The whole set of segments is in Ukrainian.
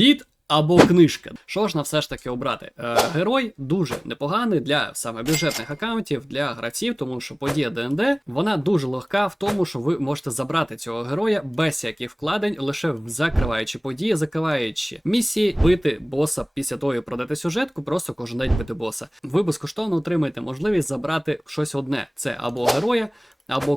Дід або книжка. Що ж на все ж таки обрати? Е, герой дуже непоганий для саме бюджетних аккаунтів, для гравців, тому що подія ДНД вона дуже легка в тому, що ви можете забрати цього героя без яких вкладень, лише закриваючи події, закриваючи місії, бити боса після того, як продати сюжетку, просто кожен день бити боса. Ви безкоштовно отримаєте можливість забрати щось одне: це або героя. Або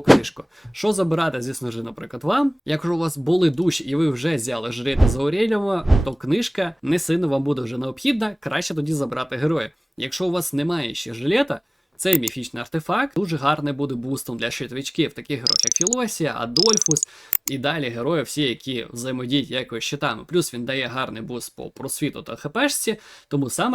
книжку. Що забирати, звісно ж, наприклад, вам. Якщо у вас були душі і ви вже взяли жрити за Ауреліума, то книжка не сильно вам буде вже необхідна, краще тоді забрати героя. Якщо у вас немає ще жилета, цей міфічний артефакт дуже гарний буде бустом для щитовичків, таких героїв, як Філосія, Адольфус і далі герої, всі, які взаємодіють якось щитами. Плюс він дає гарний буст по просвіту та хпшці, тому сам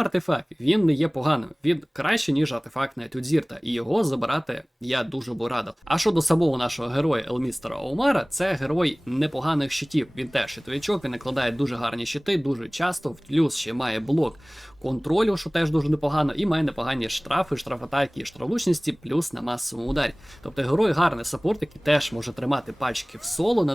артефакт він не є поганим. Він краще, ніж артефакт на Тюдзірта, і його забирати я дуже б радив. А щодо самого нашого героя Елмістера Оумара, це герой непоганих щитів. Він теж щитовичок, він накладає дуже гарні щити, дуже часто, плюс ще має блок контролю, що теж дуже непогано, і має непогані штрафи, штрафатаки і штрафлучності, плюс на масовому ударі. Тобто герой гарний саппорт, який теж може тримати пачки в соло на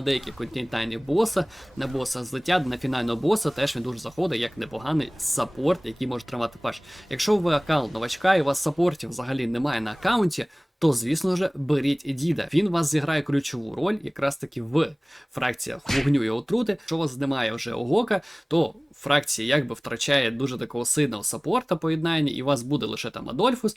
деякі континентальних боса, на боса злиття, на фінального боса теж він дуже заходить як непоганий саппорт, який може тримати паш. Якщо ви аккаунт новачка і у вас саппортів взагалі немає на аккаунті, то звісно ж беріть діда. Він вас зіграє ключову роль, якраз таки в фракціях вогню і отрути. Якщо у вас немає вже огока, то фракція якби втрачає дуже такого сильного саппорта поєднання, і у вас буде лише там Адольфус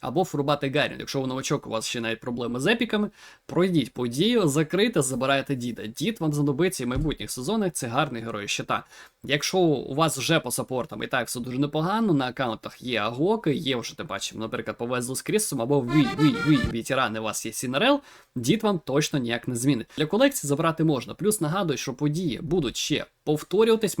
або Фурбати Гаррін. Якщо ви новачок, у вас ще навіть проблеми з епіками, пройдіть подію, закрите, забирайте діда. Дід вам знадобиться і в майбутніх сезонах це гарний герой щита. Якщо у вас вже по саппортам і так все дуже непогано, на аккаунтах є агоки, є вже ти бачимо, наприклад, повезло з Крісом, або ви, ви, ви, ветерани, у вас є Сінерел, дід вам точно ніяк не змінить. Для колекції забрати можна. Плюс нагадую, що події будуть ще повторюватись в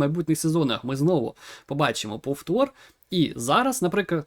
майбутніх сезонах. Ми знову побачимо повтор. І зараз, наприклад,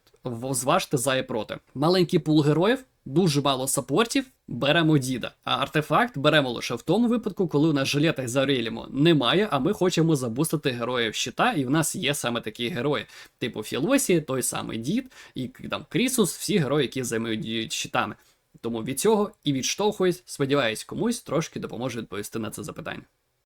зважте за і проти. Маленький пул героїв, дуже мало саппортів, беремо діда. А артефакт беремо лише в тому випадку, коли у нас жилета за Орелімо немає, а ми хочемо забустити героїв щита, і в нас є саме такі герої, типу Філосі, той самий дід, і там Крісус, всі герої, які взаємодіють щитами. Тому від цього і відштовхуюсь, сподіваюсь, комусь трошки допоможе відповісти на це запитання.